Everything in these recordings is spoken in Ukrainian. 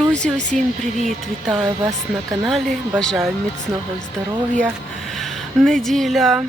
Друзі, усім привіт! Вітаю вас на каналі. Бажаю міцного здоров'я. Неділя,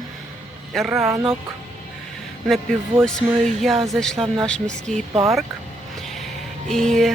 ранок на піввосьмої я зайшла в наш міський парк і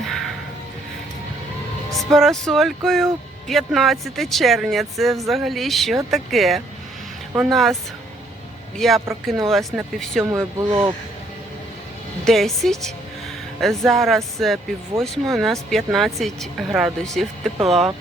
з парасолькою 15 червня. Це взагалі що таке? У нас я прокинулась на півсьомої було 10. Зараз е, пів восьмої, у нас 15 градусів тепла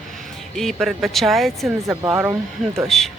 і передбачається незабаром дощ.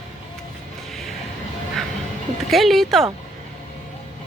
Таке літо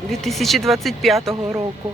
2025 року.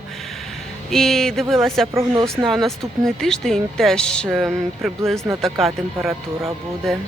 І дивилася прогноз на наступний тиждень, теж ем, приблизно така температура буде.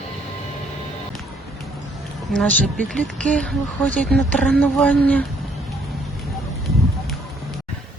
Наші підлітки виходять на тренування.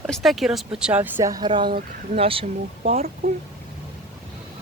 Ось так і розпочався ранок в нашому парку.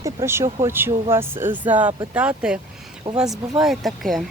Те, про що хочу у вас запитати, у вас буває таке,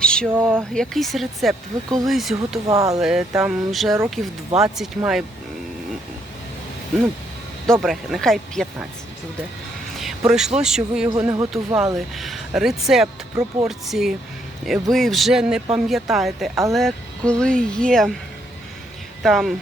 що якийсь рецепт ви колись готували, там вже років 20 має, ну, добре, нехай 15 буде. Пройшло, що ви його не готували. Рецепт, пропорції ви вже не пам'ятаєте, але коли є там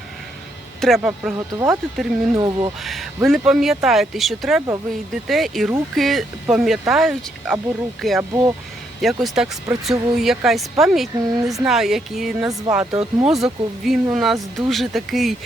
треба приготувати терміново. Ви не пам'ятаєте, що треба, ви йдете і руки пам'ятають або руки, або якось так спрацьовує якась пам'ять, не знаю, як її назвати. От мозок він у нас дуже такий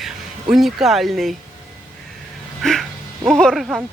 унікальний орган.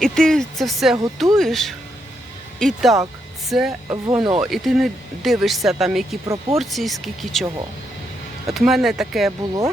І ти це все готуєш, і так, це воно. І ти не дивишся там, які пропорції, скільки чого. От в мене таке було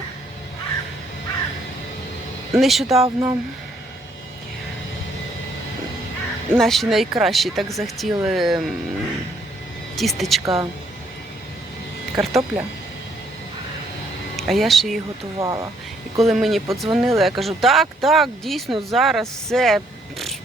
нещодавно. Наші найкращі так захотіли тістечка картопля, а я ж її готувала. І коли мені подзвонили, я кажу, так, так, дійсно, зараз все,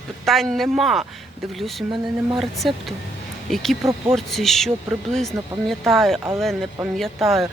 питань нема. Дивлюсь, у мене нема рецепту. Які пропорції, що приблизно пам'ятаю, але не пам'ятаю.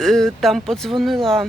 Е, Там подзвонила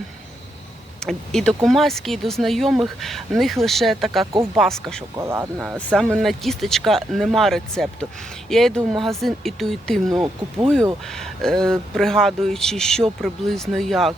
і до кумаськи, і до знайомих, в них лише така ковбаска шоколадна. Саме на тістечка нема рецепту. Я йду в магазин інтуїтивно купую, е, пригадуючи, що приблизно як.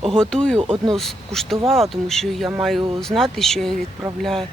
Готую, одну скуштувала, тому що я маю знати, що я відправляю.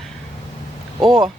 О!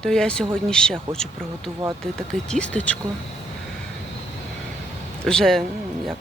То я сьогодні ще хочу приготувати таке тістечко. Вже як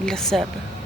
для себе.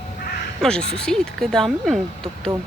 Може, сусідки дам. Ну, тобто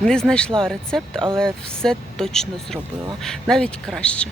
не знайшла рецепт, але все точно зробила. Навіть краще.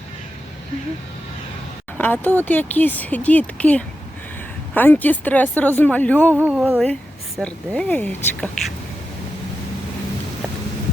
А тут якісь дітки антистрес розмальовували. Сердечка.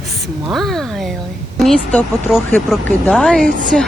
Смайли. Місто потрохи прокидається.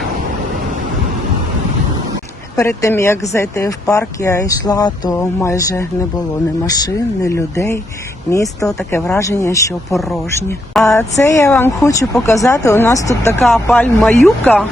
Перед тим як зайти в парк, я йшла, то майже не було ні машин, ні людей. Місто таке враження, що порожнє. А це я вам хочу показати. У нас тут така пальма юка.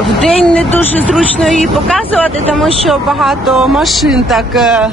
Вдень не дуже зручно її показувати, тому що багато машин так е,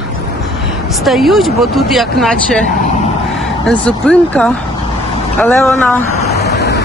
стають, бо тут як наче зупинка, але вона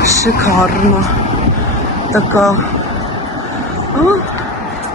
шикарна. Така.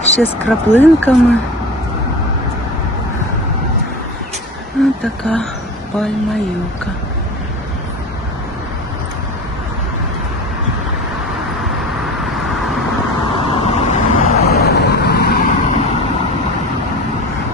Ще з краплинками. Ось така пальма юка.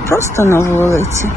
Просто на вулиці.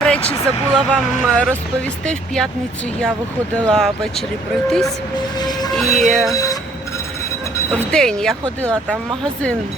Речі, забула вам е, розповісти. В п'ятницю я виходила ввечері пройтись і в день я ходила там в магазин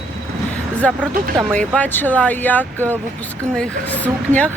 за продуктами і бачила, як в випускних сукнях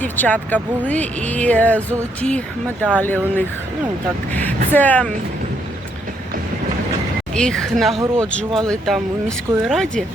дівчатка були і е, золоті медалі у них. Ну так, це їх нагороджували там у міської раді.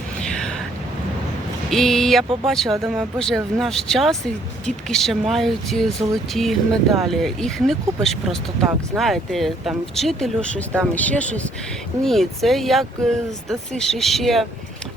І я побачила, думаю, боже, в наш час дітки ще мають е, золоті медалі. Їх не купиш просто так, знаєте, там вчителю щось там і ще щось. Ні, це як е, здасиш іще.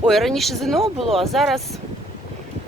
Ой, раніше ЗНО було, а зараз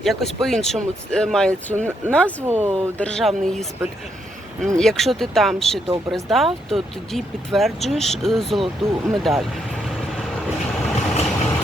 якось по-іншому ц- має цю назву державний іспит. Якщо ти там ще добре здав, то тоді підтверджуєш е, золоту медаль.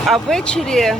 А ввечері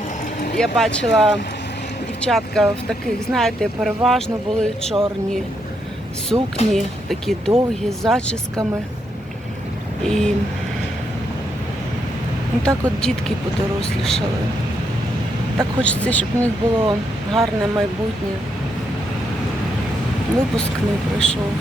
я бачила дівчатка в таких, знаєте, переважно були чорні сукні, такі довгі, з зачісками. І ну, так от дітки подорослішали. Так хочеться, щоб в них було гарне майбутнє. Випускний прийшов.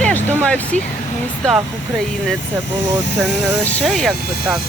Я ж думаю, в всіх містах України це було. Це не лише якби так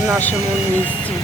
в нашому місті.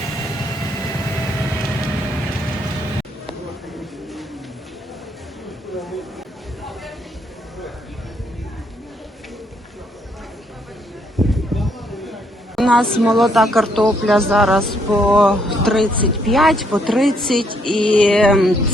У нас молода картопля зараз по 35, по 30 і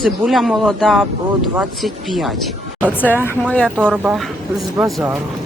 цибуля молода по 25. Оце моя торба з базару.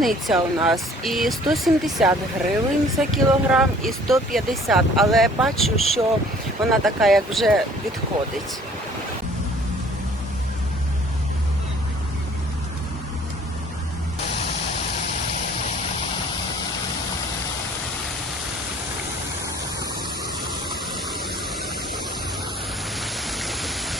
Полуниця у нас і 170 гривень за кілограм, і 150, але бачу, що вона така, як вже відходить.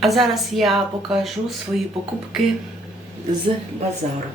А зараз я покажу свої покупки з базару.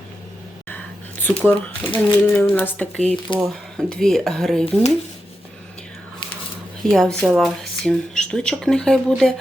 Цукор ванільний у нас такий по 2 гривні. Я взяла 7 штучок, нехай буде.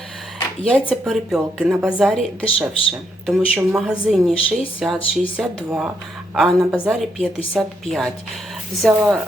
Яйця перепілки на базарі дешевше, тому що в магазині 60-62, а на базарі 55. Взяла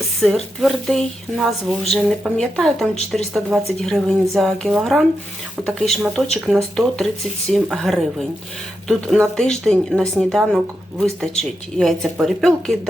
сир твердий, назву вже не пам'ятаю, там 420 гривень за кілограм. Отакий шматочок на 137 гривень. Тут на тиждень на сніданок вистачить яйця перепілки,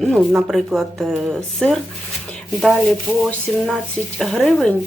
ну, наприклад, е, сир. Далі по 17 гривень.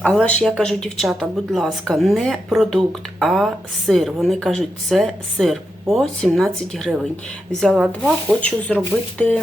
Але ж я кажу, дівчата, будь ласка, не продукт, а сир. Вони кажуть, це сир по 17 гривень. Взяла два, хочу зробити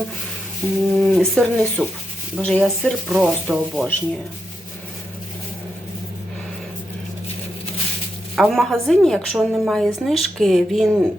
сирний суп. Боже, я сир просто обожнюю. А в магазині, якщо немає знижки, він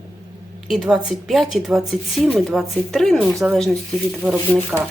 і 25, і 27, і 23, ну, в залежності від виробника.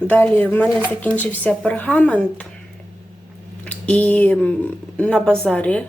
Далі в мене закінчився пергамент. І на базарі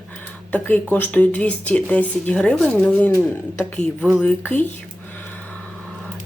такий коштує 210 гривень, ну він такий великий.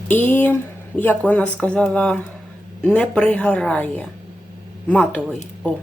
І, як вона сказала, не пригорає. Матовий. О.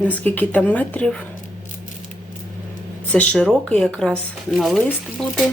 Наскільки там метрів? Це широкий, якраз на лист буде.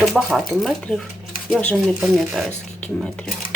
То багато метрів. Я вже не пам'ятаю, скільки метрів.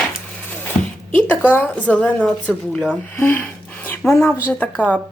І така зелена цибуля. Вона вже така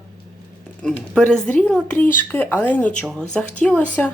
перезріла трішки, але нічого, захотілося.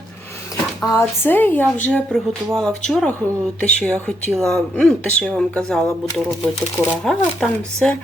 А це я вже приготувала вчора, е, те, що я хотіла, ну, те, що я вам казала, буду робити курага, там все.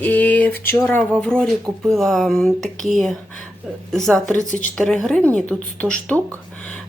І вчора в Аврорі купила такі е, за 34 гривні, тут 100 штук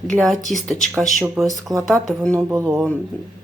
для тістечка, щоб складати, воно було,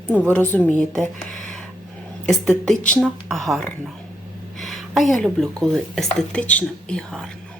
ну, ви розумієте, естетично, а гарно. А я люблю, коли естетично і гарно.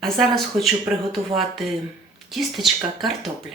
А зараз хочу приготувати тістечка картопля.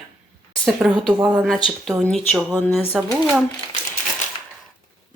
Все приготувала, начебто нічого не забула.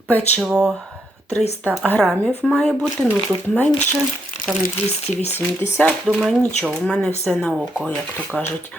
Печиво 300 грамів має бути, ну тут менше, там 280. Думаю, нічого, у мене все на око, як то кажуть.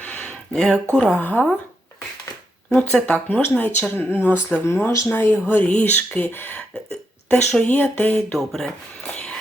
Е, Курага. Ну, це так, можна і чорнослив, можна і горішки. Те, що є, те й добре.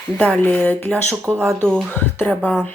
Далі для шоколаду треба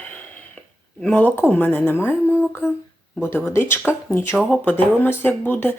молоко. У мене немає молока. Буде водичка, нічого, подивимось, як буде.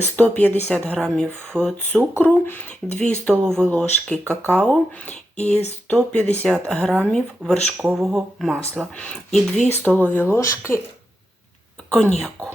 150 грамів цукру, 2 столові ложки какао і 150 грамів вершкового масла. І 2 столові ложки коньяку.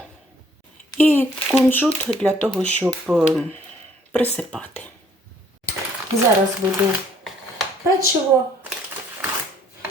І кунжут для того, щоб е, присипати. Зараз буду печиво,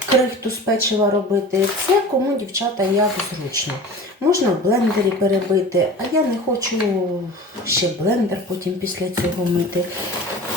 крихту з печива робити. Це кому дівчата як зручно. Можна в блендері перебити, а я не хочу ще блендер потім після цього мити.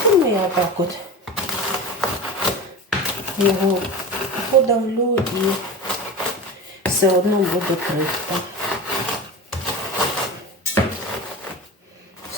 Тому я так от його подавлю і все одно буде крихта.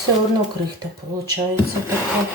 Все одно крихта виходить така.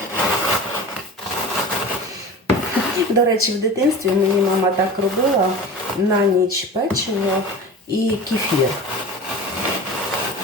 До речі, в дитинстві мені мама так робила на ніч печиво і кефір.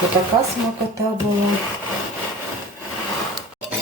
То така смакота була.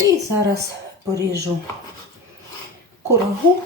І зараз поріжу курагу.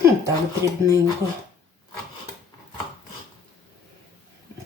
Ну, так, дрібненько.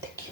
Такі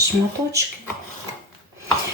шматочки.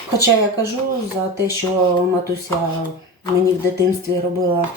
Хоча я кажу за те, що матуся мені в дитинстві робила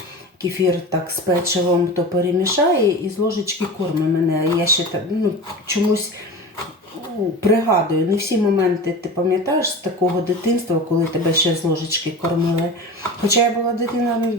кефір так з печивом, то перемішає і з ложечки корми мене. Я ще так, ну, чомусь ну, пригадую, не всі моменти ти пам'ятаєш з такого дитинства, коли тебе ще з ложечки кормили. Хоча я була дитина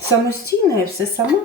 самостійна і все сама,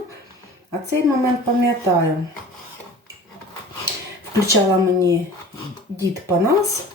а цей момент пам'ятаю. Включала мені дід Панас,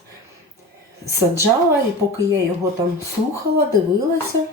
саджала, і поки я його там слухала, дивилася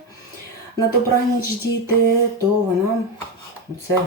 на добраніч діти, то вона це,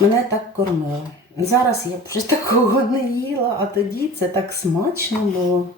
мене так кормила. Зараз я б вже такого не їла, а тоді це так смачно було.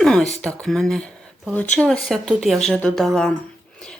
Ну, ось так в мене вийшло. Тут я вже додала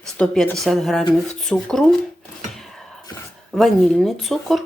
150 грамів цукру, ванільний цукор,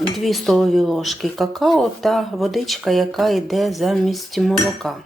2 столові ложки какао та водичка, яка йде замість молока.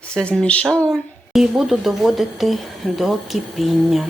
Все змішала і буду доводити до кипіння,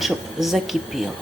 щоб закипіло.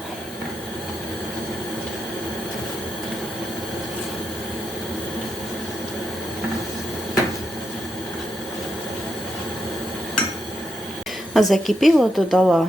Закипіло, додала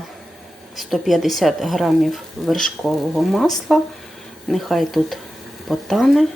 150 грамів вершкового масла. Нехай тут потане.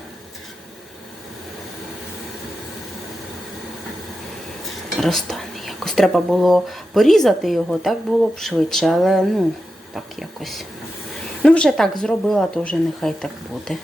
Розтане якось. Треба було порізати його, так було б швидше, але ну, так якось. Ну, вже так зробила, то вже нехай так буде.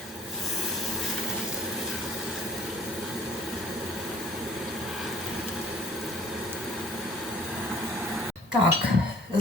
Так,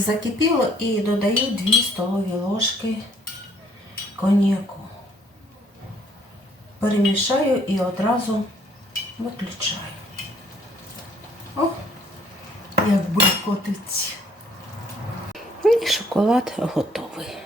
закипіло і додаю 2 столові ложки коньяку. Перемішаю і одразу виключаю. О, як булькотиться. І шоколад готовий.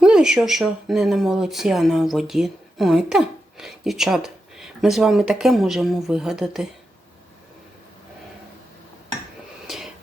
Ну і що, що не на молоці, а на воді. Ой, та, дівчат, ми з вами таке можемо вигадати.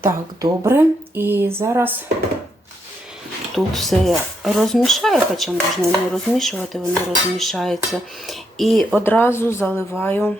Так, добре. І зараз тут все я розмішаю, хоча можна не розмішувати, воно розмішається. І одразу заливаю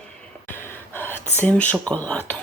цим шоколадом.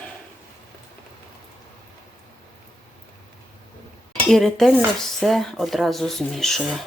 І ретельно все одразу змішую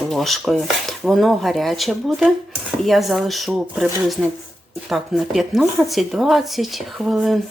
ложкою. Воно гаряче буде. Я залишу приблизно так на 15-20 хвилин.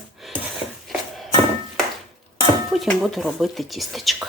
Потім буду робити тістечко.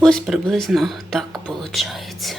Ось приблизно так виходить.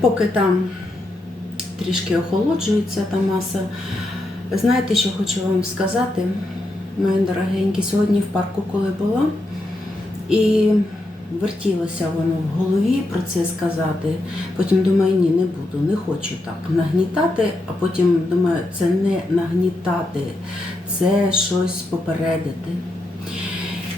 Поки там трішки охолоджується та маса, знаєте, що хочу вам сказати, мої дорогенькі, сьогодні в парку, коли була, і вертілося воно в голові про це сказати. Потім думаю, ні, не буду, не хочу так нагнітати, а потім думаю, це не нагнітати, це щось попередити.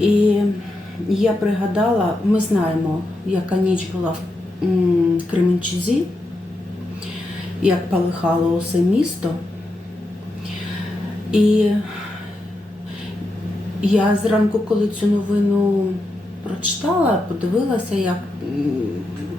І я пригадала, ми знаємо, яка ніч була в Кременчузі, як палихало усе місто. І я зранку, коли цю новину прочитала, подивилася, як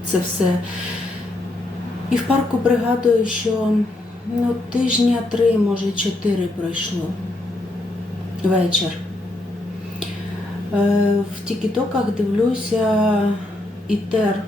це все. І в парку пригадую, що ну, тижня три, може чотири пройшло. Вечір. Е, в тікітоках дивлюся Ітер.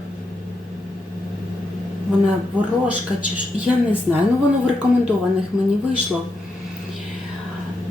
Вона ворожка чи що, я не знаю. Ну воно в рекомендованих мені вийшло.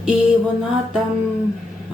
І вона там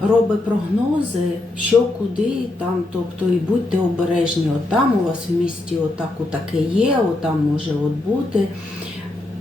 робить прогнози, що куди там, тобто і будьте обережні, от там у вас в місті отак таке є, отам може от бути.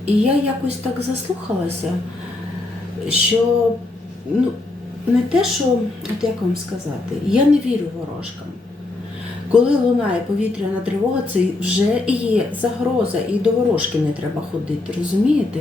І я якось так заслухалася, що ну, не те, що, от як вам сказати, я не вірю ворожкам. Коли лунає повітряна тривога, це вже є загроза, і до ворожки не треба ходити, розумієте?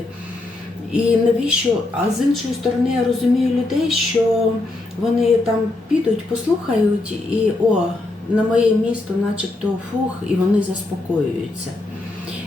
І навіщо? А з іншої сторони, я розумію людей, що вони там підуть, послухають, і о, на моє місто, начебто, фух, і вони заспокоюються.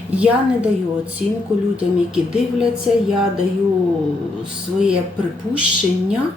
Я не даю оцінку людям, які дивляться, я даю своє припущення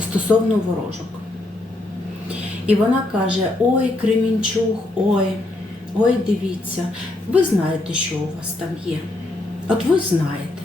стосовно ворожок. І вона каже: Ой, Кремінчуг, ой, ой, дивіться, ви знаєте, що у вас там є. От ви знаєте.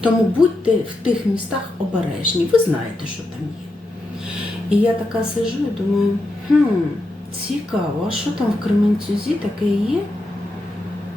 Тому будьте в тих містах обережні, ви знаєте, що там є. І я така сижу і думаю, хм, цікаво, а що там в Кременцюзі таке є?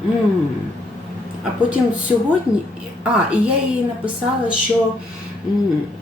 м А потім сьогодні, а, і я їй написала, що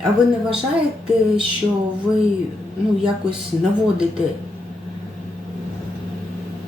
а ви не вважаєте, що ви ну, якось наводите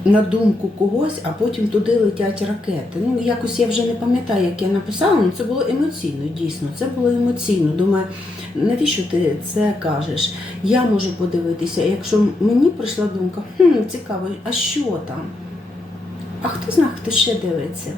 на думку когось, а потім туди летять ракети. Ну, якось я вже не пам'ятаю, як я написала, але це було емоційно, дійсно. Це було емоційно. Думаю, навіщо ти це кажеш? Я можу подивитися. Якщо мені прийшла думка, хм, цікаво, а що там? А хто знає, хто ще дивиться?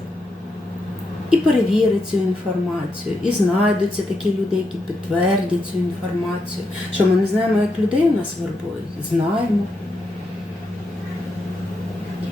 І перевірить цю інформацію, і знайдуться такі люди, які підтвердять цю інформацію. Що ми не знаємо, як людей у нас вербують? Знаємо.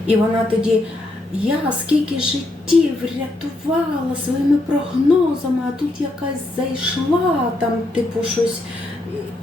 І вона тоді, я скільки життів врятувала своїми прогнозами, а тут якась зайшла, там, типу, щось,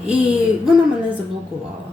і вона мене заблокувала.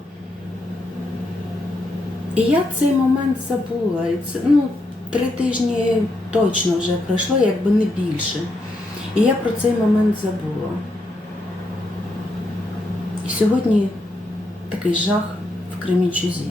І я цей момент забула. І це, ну, три тижні точно вже пройшло, якби не більше. І я про цей момент забула. І сьогодні такий жах в Кремінчузі.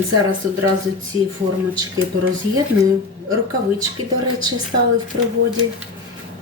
Зараз одразу ці формочки пороз'єдную. Рукавички, до речі, стали в пригоді.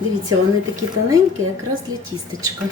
Дивіться, вони такі тоненькі, якраз для тістечка.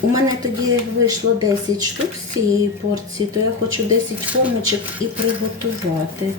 У мене тоді вийшло 10 штук з цієї порції, то я хочу 10 формочок і приготувати.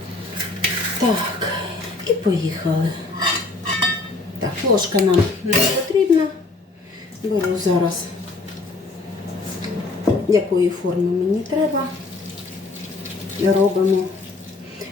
Так, і поїхали. Так, ложка нам не потрібна. Беру зараз якої форми мені треба. Робимо.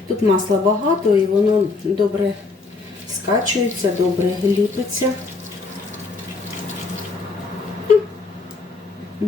Тут масла багато і воно добре скачується, добре ліпиться.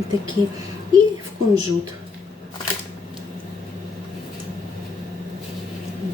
Такі. І в кунжут.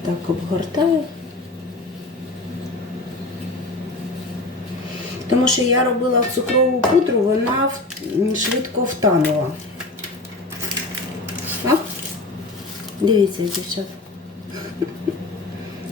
Так обгортаю. Тому що я робила цукрову пудру, вона швидко втанула. О, дивіться, дівчат.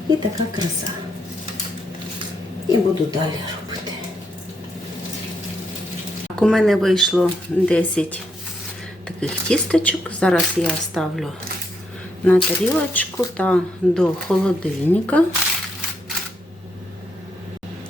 І така краса. І буду далі робити. Так, у мене вийшло 10 таких тістечок. Зараз я ставлю на тарілочку та до холодильника.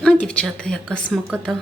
А дівчата, яка смакота.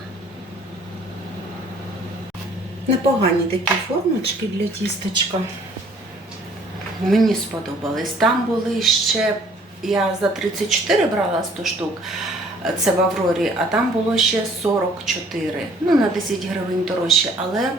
Непогані такі формочки для тістечка. Мені сподобались. Там були ще, я за 34 брала 100 штук, це в Аврорі, а там було ще 44. Ну, на 10 гривень дорожче, але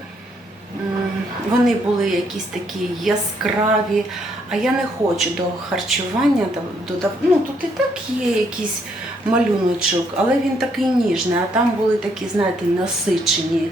вони були якісь такі яскраві. А я не хочу до харчування додав. Ну, тут і так є якийсь малюночок, але він такий ніжний, а там були такі, знаєте, насичені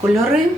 кольори.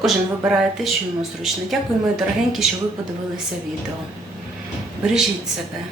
Кожен вибирає те, що йому зручно. Дякую, мої дорогенькі, що ви подивилися відео. Бережіть себе.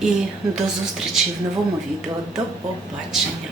І до зустрічі в новому відео. До побачення!